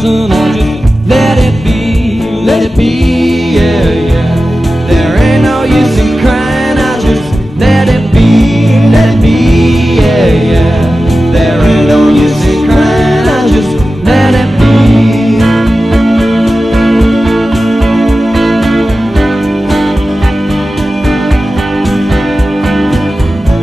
she doesn't, just let it be, let it be, yeah, yeah. There ain't no use in crying, I'll just let it be, let it be, yeah, yeah. There ain't no use in crying, I'll just let it be.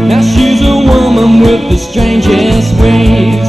Now she's a woman with the strangest ways.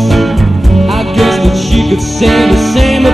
I guess that she could say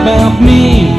about me.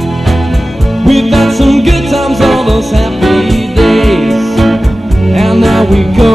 We've had some good times, all those happy days, and now we go.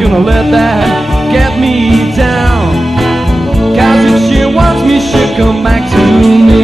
gonna let that get me down. Cause if she wants me, she'll come back to me.